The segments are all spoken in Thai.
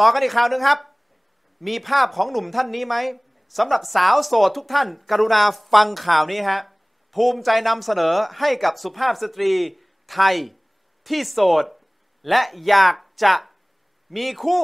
ต่อกันอีกข่าวหนึ่งครับ มีภาพของหนุ่มท่านนี้ไหมสำหรับสาวโสดทุกท่าน กรุณาฟังข่าวนี้ฮะภูมิใจนำเสนอให้กับสุภาพสตรีไทยที่โสด และอยากจะมีคู่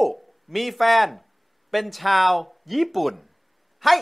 มีแฟน เป็นชาวญี่ปุ่น ให้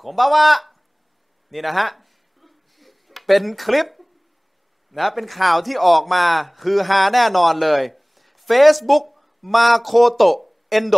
ของบาวะนี่นะฮะ เป็นคลิปนะเป็นข่าวที่ออกมาคือฮาแน่นอนเลย Facebook มาโคโตเอนโด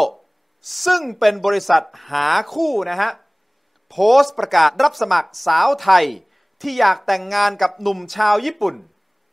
ซึ่งเป็นบริษัทหาคู่นะฮะ โพสต์ประกาศรับสมัครสาวไทยที่อยากแต่งงานกับหนุ่มชาวญี่ปุ่น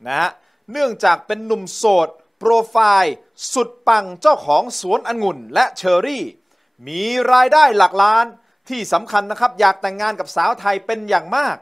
นะฮะ เนื่องจากเป็นหนุ่มโสด โปรไฟล์สุดปังเจ้าของสวนองุ่นและเชอรี่ มีรายได้หลักล้านที่สำคัญนะครับ อยากแต่งงานกับสาวไทยเป็นอย่างมาก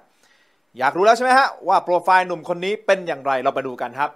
อยากรู้แล้วใช่ไหมฮะ ว่าโปรไฟล์หนุ่มคนนี้เป็นอย่างไรเราไปดูกันครับ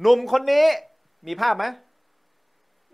หนุ่มคนนี้มีภาพไหม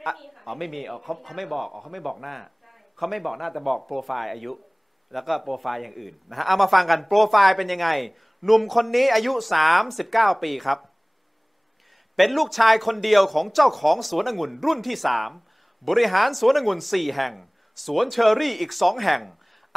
ไม่มีค่ะอ๋อไม่มีอ๋อเขาเขาไม่บอกอ๋อเขาไม่บอกหน้า ใช่เขาไม่บอกหน้าแต่บอกโปรไฟล์อายุ แล้วก็โปรไฟล์อย่างอื่นนะฮะเอามาฟังกันโปรไฟล์เป็นยังไง หนุ่มคนนี้อายุ 39 ปีครับ เป็นลูกชายคนเดียวของเจ้าของสวนองุ่นรุ่นที่ 3 บริหารสวนองุ่น 4 แห่ง สวนเชอรี่อีก 2 แห่ง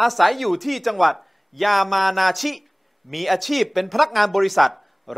อาศัยอยู่ที่จังหวัดยามานาชิ มีอาชีพเป็นพนักงานบริษัท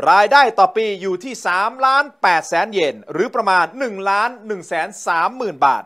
รายได้ต่อปีอยู่ที่3ล้าน8แสนเยนหรือประมาณ1ล้าน1แสน3หมื่นบาท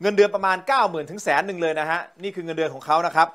เงินเดือนประมาณ 9 0,000ถึงแสนหนึ่งเลยนะฮะ นี่คือเงินเดือนของเขานะครับ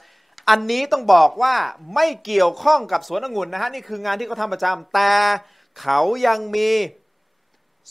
อันนี้ต้องบอกว่าไม่เกี่ยวข้องกับสวนองุ่นนะฮะ นี่คืองานที่เขาทำประจำแต่เขายังมี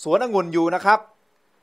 สวนองุ่นอยู่นะครับ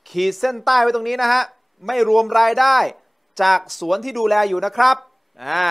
ขีดเส้นใต้ไว้ตรงนี้นะฮะ ไม่รวมรายได้จากสวนที่ดูแลอยู่นะครับอ่า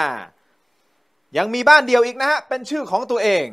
ยังมีบ้านเดียวอีกนะฮะเป็นชื่อของตัวเอง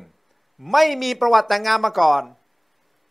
ไม่มีประวัติแต่งงานมาก่อน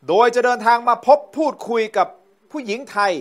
โดยจะเดินทางมาพบพูดคุยกับผู้หญิงไทย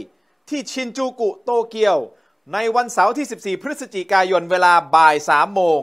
ที่ชินจูกุโตเกียว ในวันเสาร์ที่ 14 พฤศจิกายนเวลาบ่าย 3 โมง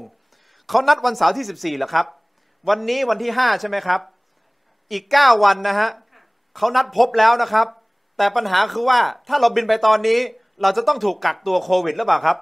เขานัดวันเสาร์ที่ 14แล้วครับ วันนี้วันที่ 5 ใช่ไหมครับ อีก 9 วันนะฮะเขานัดพบแล้วนะครับ แต่ปัญหาคือว่าถ้าเราบินไปตอนนี้ เราจะต้องถูกกักตัวโควิดหรือเปล่าครับ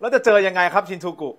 แล้วจะเจอยังไงครับชินจูกุ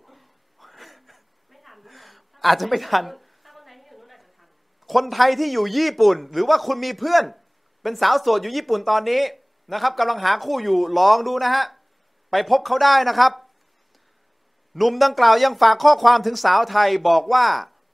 ไม่ทันไม่ทันอาจจะไม่ทัน คนไทยที่อยู่ญี่ปุ่น หรือว่าคุณมีเพื่อน เป็นสาวโสดอยู่ญี่ปุ่นตอนนี้นะครับกำลังหาคู่อยู่ลองดูนะฮะไปพบเขาได้นะครับ หนุ่มดังกล่าวยังฝากข้อความถึงสาวไทยบอกว่า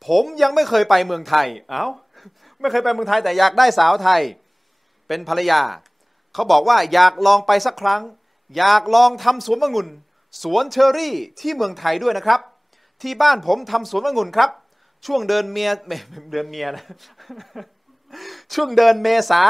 ผมยังไม่เคยไปเมืองไทยเอา้าไม่เคยไปเมืองไทยแต่อยากได้สาวไทย เป็นภรรยา เขาบอกว่าอยากลองไปสักครั้ง อยากลองทำสวนองุ่นสวนเชอรี่ที่เมืองไทยด้วยนะครับ ที่บ้านผมทำสวนองุ่นครับ ช่วงเดือนเมียไม่เดือนเมียนะช่วงเดือนเมษา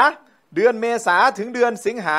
เดือนเมษาถึงเดือนสิงหา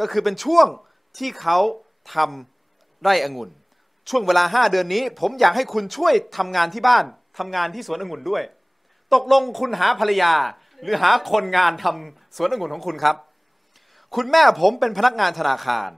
ก็คือเป็นช่วงที่เขาทำไร่องุ่น ช่วงเวลา 5 เดือนนี้ ผมอยากให้คุณช่วยทำงานที่บ้านทำงานที่สวนองุ่นด้วย ตกลงคุณหาภรรยา หรือหาคนงานทำสวนองุ่นของคุณครับ คุณแม่ผมเป็นพนักงานธนาคาร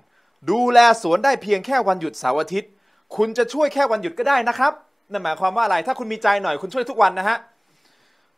ดูแลสวนได้เพียงแค่วันหยุดเสาร์อาทิตย์ คุณจะช่วยแค่วันหยุดก็ได้นะครับ นั่นหมายความว่าอะไร ถ้าคุณมีใจหน่อยคุณช่วยทุกวันนะฮะ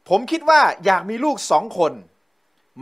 ผมคิดว่าอยากมีลูกสองคน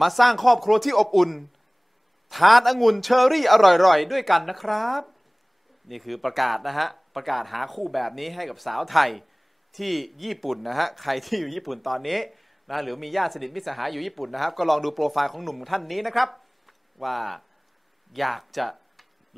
มาสร้างครอบครัวที่อบอุ่น ทานองุ่นเชอรี่อร่อยๆ ด้วยกันนะครับ นี่คือประกาศนะฮะ ประกาศหาคู่แบบนี้ให้กับสาวไทยที่ญี่ปุ่นนะฮะ ใครที่อยู่ญี่ปุ่นตอนนี้นะหรือมีญาติสนิทมิตรสหายอยู่ญี่ปุ่นนะครับ ก็ลองดูโปรไฟล์ของหนุ่มท่านนี้นะครับ ว่าอยากจะ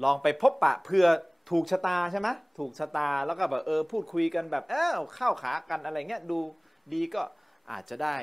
ลองไปพบปะเพื่อ ถูกชะตาใช่ไหมถูกชะตาแล้วก็แบบเออพูดคุยกันแบบเออเข้าขากันอะไรเงี้ยดูดีก็อาจจะได้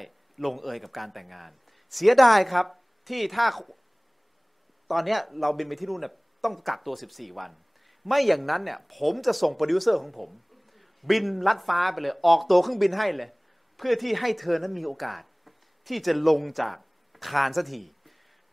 ลงเอยกับการแต่งงาน เสียดายครับที่ถ้าตอนเนี้ยเราบินไปที่นู่นเนี่ยต้องกักตัว 14 วัน ไม่อย่างนั้นเนี่ยผมจะส่งโปรดิวเซอร์ของผม บินลัดฟ้าไปเลย ออกตั๋วเครื่องบินให้เลย เพื่อที่ให้เธอนั้นมีโอกาส ที่จะลงจากคานสักที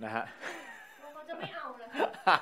นะฮะเขาจะไม่เอาเลยอ่า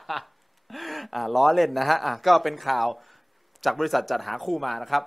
ล้อเล่นนะฮะก็เป็นข่าวจากบริษัทจัดหาคู่มานะครับ